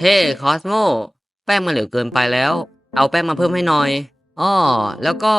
เฮ้คอสโมแป้งมันเหลวเกินไปแล้ว เอาแป้งมาเพิ่มให้หน่อยอ้อแล้วก็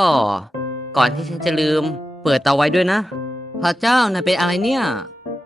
ก่อนที่ฉันจะลืม เปิดเตาไว้ด้วยนะ พระเจ้านายเป็นอะไรเนี่ย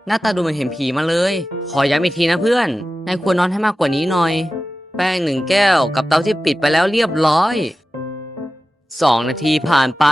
หน้าตาดูเหมือนเห็นผีมาเลย ขอย้ำอีกทีนะเพื่อนนายควรนอนให้มากกว่านี้หน่อย แป้งหนึ่งแก้วกับเตาที่ปิดไปแล้วเรียบร้อยสองนาทีผ่านไป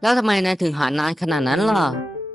แล้วทำไมนายถึงหานานขนาดนั้นล่ะ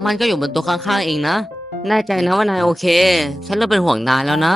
มันก็อยู่บนโต๊ะข้างๆเองนะแน่ใจนะว่านายโอเค ฉันเริ่มเป็นห่วงนายแล้วนะ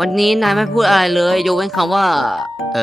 วันนี้นายไม่พูดอะไรเลยยกเว้นคำว่า เอ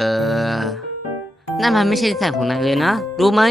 อนั่นมันไม่ใช่นิสัยของนายเลยนะ รู้ไหม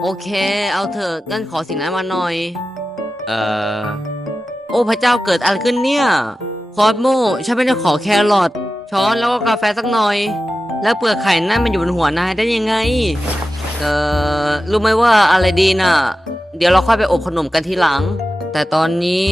โอเค เอาเถอะงั้นขอสิ่งนั้นมาหน่อย เออโอ้พระเจ้าเกิดอะไรขึ้นเนี่ย คอสโมฉันไม่ได้ขอแครอทช้อนแล้วก็กาแฟสักหน่อย แล้วเปลือกไข่นั่นมันอยู่บนหัวนายได้ยังไง เออรู้ไหมว่าอะไรดีน่ะ เดี๋ยวเราค่อยไปอบขนมกันทีหลัง แต่ตอนนี้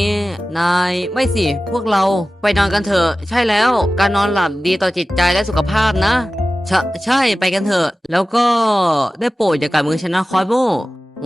นายไม่สิ พวกเราไปนอนกันเถอะ ใช่แล้ว การนอนหลับดีต่อจิตใจและสุขภาพนะใช่ใช่ไปกันเถอะ แล้วก็ได้โปรดอย่ากัดมือฉันนะคอยโบ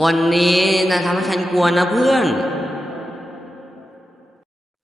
วันนี้นายทำให้ฉันกลัวนะเพื่อน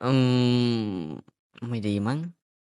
อืม ไม่ดีมั้ง